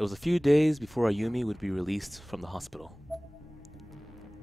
It was a few days before Ayumi would be released from the hospital.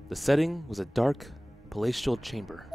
The setting was a dark, palatial chamber.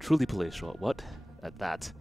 Truly palatial, what? At that.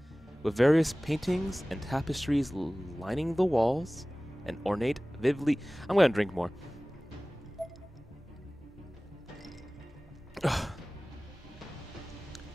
With various paintings and tapestries lining the walls, and ornate, vividly. I'm gonna drink more.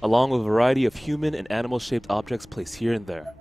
Along with a variety of human and animal shaped objects placed here and there.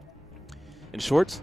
In short,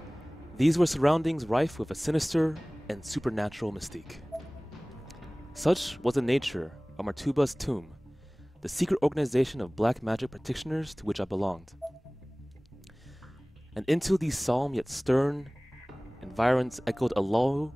these were surroundings rife with a sinister and supernatural mystique. Such was the nature of Martuba's tomb, the secret organization of black magic practitioners to which I belonged. And into these solemn yet stern environs echoed a low,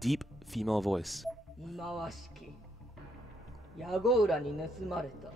deep female voice. 忌まわしき矢後浦に盗まれた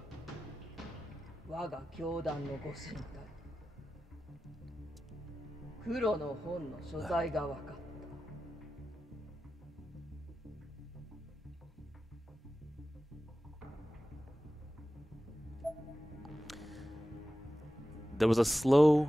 我が教団のご神体 黒の本の所在が分かった There was a slow,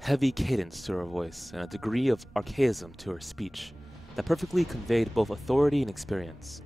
heavy cadence to her voice and a degree of archaism to her speech that perfectly conveyed both authority and experience.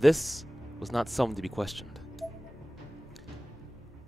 This was not something to be questioned.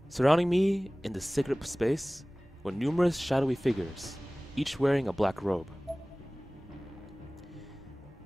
Surrounding me in the sacred space were numerous shadowy figures, each wearing a black robe.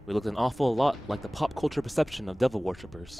We looked an awful lot like the pop culture perception of devil worshippers.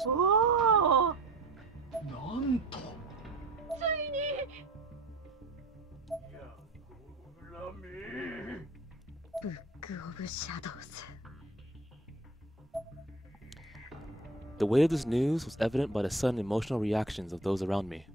The weight of this news was evident by the sudden emotional reactions of those around me.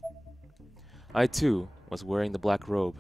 I too was wearing the black robe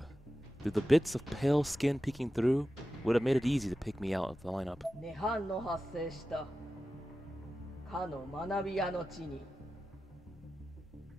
Though the bits of pale skin peeking through would have made it easy to pick me out of the lineup. 涅槃の発生したかの学び屋の地に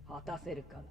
果たせるかな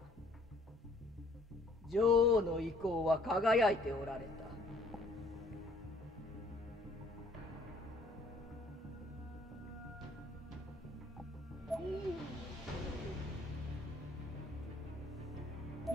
女王の意向は輝いておられた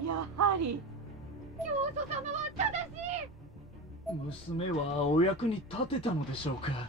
やはり教祖様は正しい娘はお役に立てたのでしょうか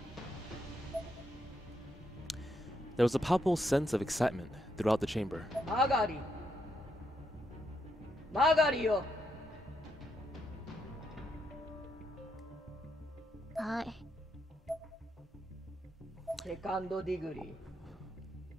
There was a palpable sense of excitement throughout the chamber. マガリマガリよはいセカンドディグリー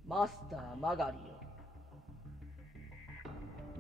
マスターマガリよ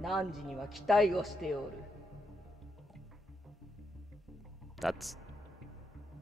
何時には期待をしておる That's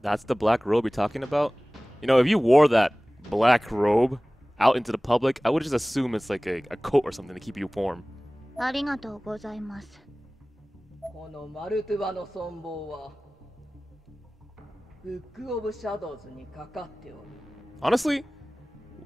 that's the black robe you're talking about? You know, if you wore that black robe out into the public, I would just assume it's like a, a coat or something to keep you warm. ありがとうございますこのマルトゥバの存亡はブック・オブ・シャドウズにかかっておる Honestly,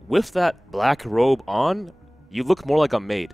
with that black robe on, you look more like a maid.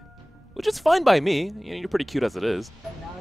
Which is fine by me. You know, you're pretty cute as it is. 何時の力で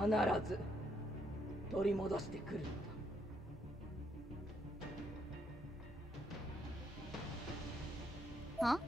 必ず取り戻してくるのだは？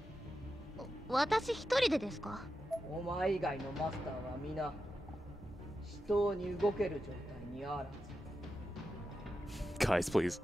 私一人でですか？お前以外のマスターは皆死闘に動ける状態にあらず Guys, please.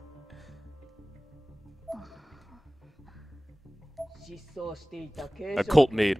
失踪していた継 A cult maid.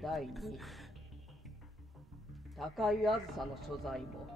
第2高井あずさの所在も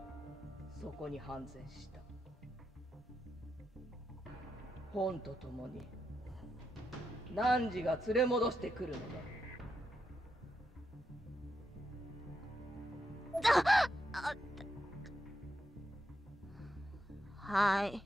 そこに判然した本とともに汝が連れ戻してくるのだはい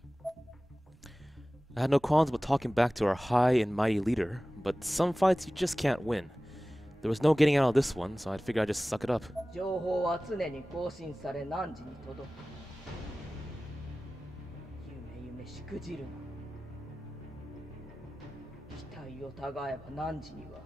I had no qualms about talking back to our high and mighty leader, but some fights you just can't win. There was no getting out of this one, so I'd figure I'd just suck it up. 情報は常に更新され何時に届く夢夢しくじるな期待をたがえば何時には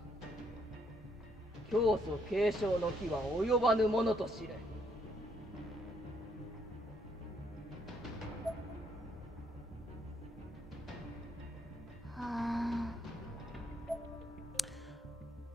教祖継承の日は及ばぬものと知れ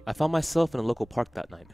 I found myself in a local park that night.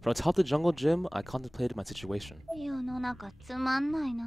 From atop the jungle gym, I contemplated my situation. 世の中つまんないな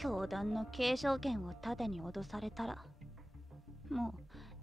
教団の継承権を盾に脅されたらも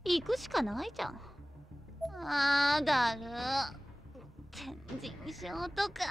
う行くしかないじゃんあーだる天神賞とか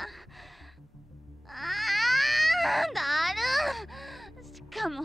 あーだるしかも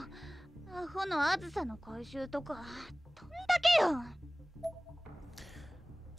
アホのあずさの回収とかどんだけよ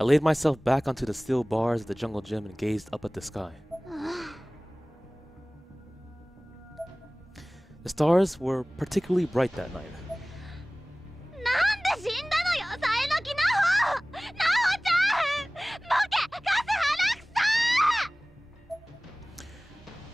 I laid myself back onto the steel bars of the jungle gym and gazed up at the sky. The stars were particularly bright that night.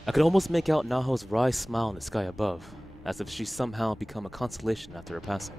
I could almost make out Naho's wry smile in the sky above, as if she somehow become a consolation after her passing.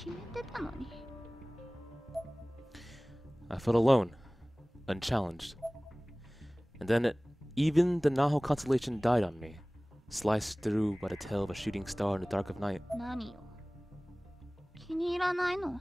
私が殺すって決めてたのに I felt alone, unchallenged. And then it, even the Naho constellation died on me, sliced through by the tail of a shooting star in the dark of night. 何よ気に入らないの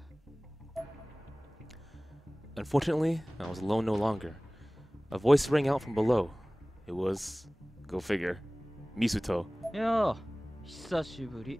Unfortunately, I was alone no longer. A voice rang out from below. It was, go figure, Misuto. よう久しぶり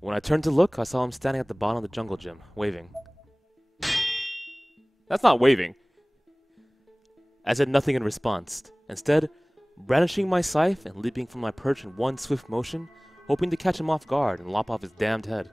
When I turned to look, I saw him standing at the bottom of the jungle gym, waving. That's not waving. I said nothing in response. Instead, brandishing my scythe and leaping from my perch in one swift motion, hoping to catch him off guard and lop off his damned head.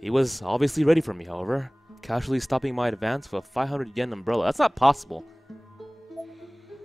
He was obviously ready for me, however, casually stopping my advance with a 500 yen umbrella. That's not possible.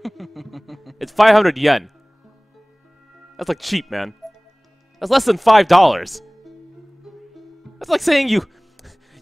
it's 500 yen. That's like cheap, man. That's less than five dollars. That's like saying you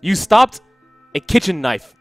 you stopped a kitchen knife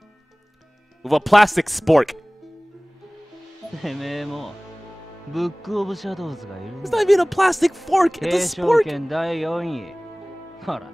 with a plastic spork. てめえもブック・オブ・シャドウズがいるん It's だ not even a plastic fork. 継 It's a 承 spork. 権第4位ほら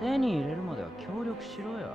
手に入れるまでは協力しろよ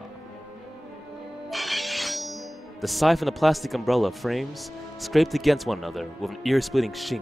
The scythe and the plastic umbrella frames scraped against one another with an ear-splitting shing.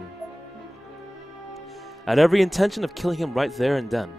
I had every intention of killing him right there and then,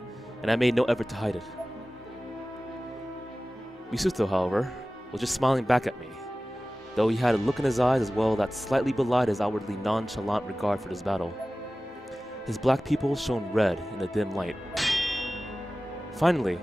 and I made no effort to hide it. Misuto, however, was just smiling back at me, though he had a look in his eyes as well that slightly belied his outwardly nonchalant regard for this battle. His black pupils shone red in the dim light. Finally,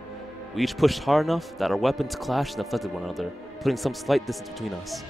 we each pushed hard enough that our weapons clashed and affected one another, putting some slight distance between us.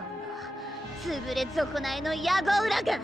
この潰れ損ないの野望裏が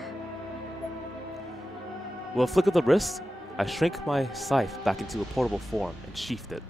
With a flick of the wrist, I shrank my scythe back into a portable form and sheathed it.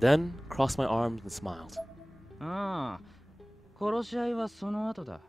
Then crossed my arms and smiled. ああ殺し合いはその後だ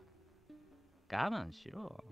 我慢しろ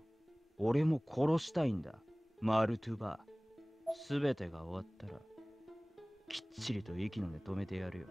俺も殺したいんだマルトゥバすべてが終わったらきっちりと息の根止めてやるよ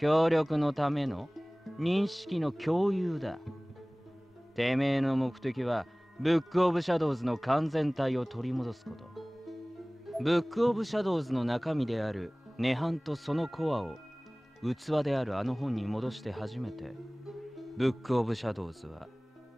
協力のための認識の共有だてめえの目的はブック・オブ・シャドウズの完全体を取り戻すことブック・オブ・シャドウズの中身である涅槃とそのコアを器であるあの本に戻して初めてブック・オブ・シャドウズは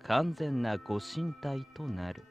完全なご神体となる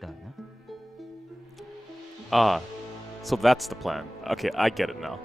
だな Ah, so that's the plan. Okay, I get it now.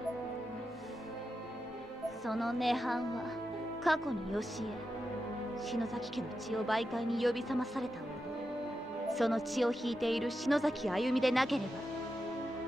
その涅槃は過去によしえ篠崎家の血を媒介に呼び覚まされたもの。その血を引いている篠崎あゆみでなけれ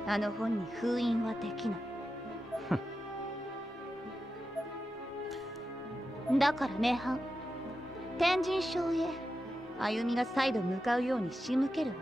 ばあの本に封印はできない。だから涅槃天神賞へあゆみが再度向かうように仕向けるわ。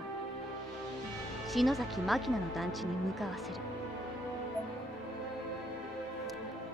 篠崎牧野の団地に向かわせる。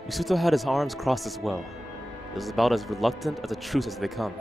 Misuto had his arms crossed as well. It was about as reluctant as a truce as they come.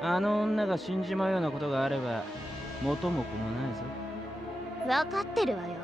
あの女が死んじまうようなことがあれば元も子もないぞ。分かってるわよ。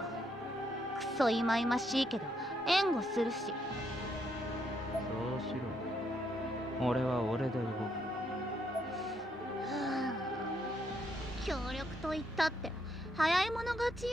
クソいまいましいけど援護するし。そうしろ。俺は俺で動く。はあ。協力と言ったって早い者勝ちよ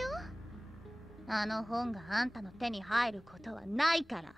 あの本があんたの手に入ることはないから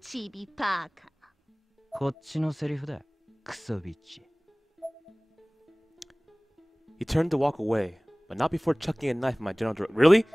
チビパーカこっちのセリフだクソビッチ He turned to walk away, but not before chucking a knife in my general direction. Really?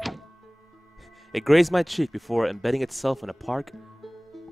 It grazed my cheek before embedding itself in a park.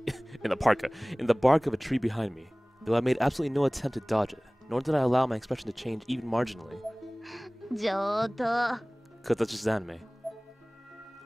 in the parka. In the bark of a tree behind me. Though I made absolutely no attempt to dodge it, nor did I allow my expression to change even marginally. 上等 Because that's just anime.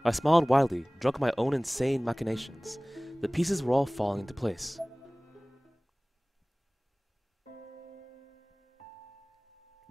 I smiled widely, drunk on my own insane machinations. The pieces were all falling into place.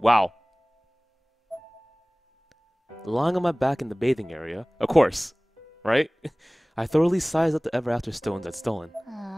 Wow. Lying on my back in the bathing area, of course, right? I thoroughly sized up the ever after stones I'd stolen. あ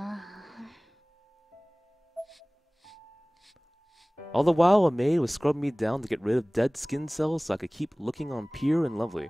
All the while, a maid was scrubbing me down to get rid of dead skin cells so I could keep looking on pure and lovely.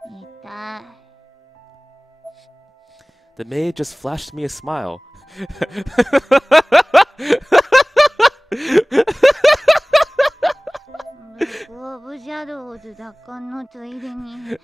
The maid just flashed me a smile.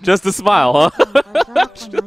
just a smile, huh?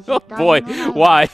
oh boy, why?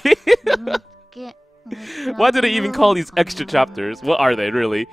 Why did I even call these extra chapters? What are they, really?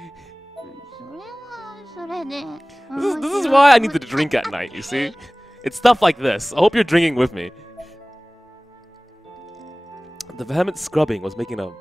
This is, this is why I need to drink at night, you see? It's stuff like this. I hope you're drinking with me. The vehement scrubbing was making a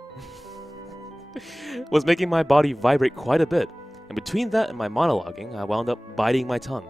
was making my body vibrate quite a bit. And between that and my monologuing, I wound up biting my tongue.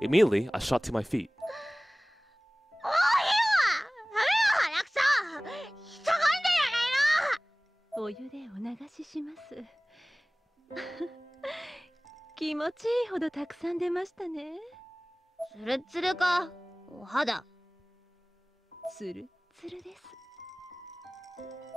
Immediately, I shot to my feet.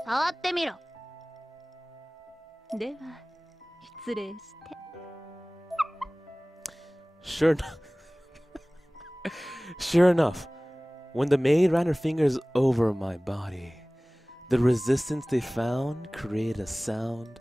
触ってみろでは失礼して Sure enough. sure enough, when the maid ran her fingers over my body, the resistance they found created a sound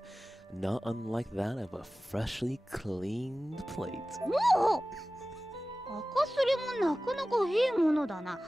not unlike that of a freshly cleaned plate. おお赤すりもなかなかいいものだな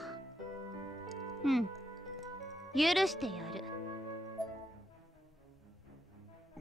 うん 許してやる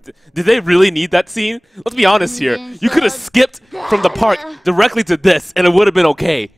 D- did they really need that scene? Let's be honest here. You could have skipped from the park directly to this and it would have been okay.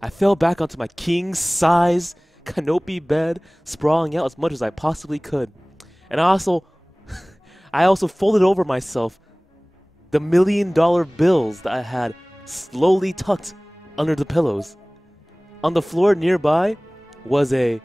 I fell back onto my king size canopy bed, sprawling out as much as I possibly could. And I also I also folded over myself the million dollar bills that I had slowly tucked under the pillows. On the floor nearby was a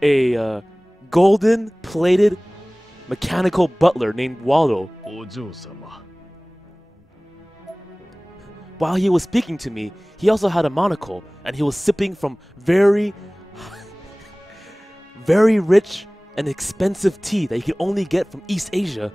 a uh, golden plated mechanical butler named Waldo. While he was speaking to me, he also had a monocle and he was sipping from very, very rich and expensive tea that you can only get from East Asia.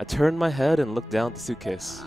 I turned my head and looked down at the suitcase.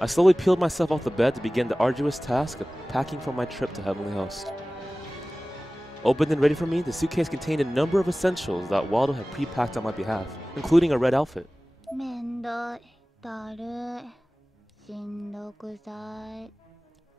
I slowly peeled myself off the bed to begin the arduous task of packing for my trip to Heavenly Host. Opened and ready for me, the suitcase contained a number of essentials that Waldo had pre-packed on my behalf, including a red outfit.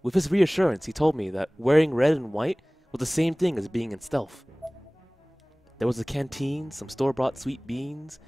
With his reassurance, he told me that wearing red and white was the same thing as being in stealth. There was a canteen, some store bought sweet beans,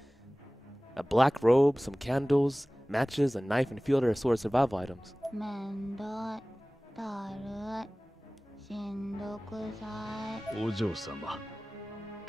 a black robe, some candles, matches, a knife, and a few other assorted survival items. めんどいだるいしんどくさいお嬢様化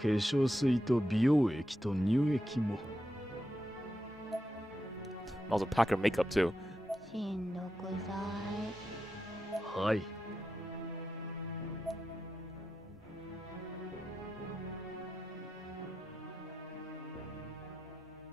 粧水と美容液と乳液も Also, pack her makeup too. しんどくさい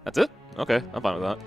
That's it? Okay, I'm fine with that.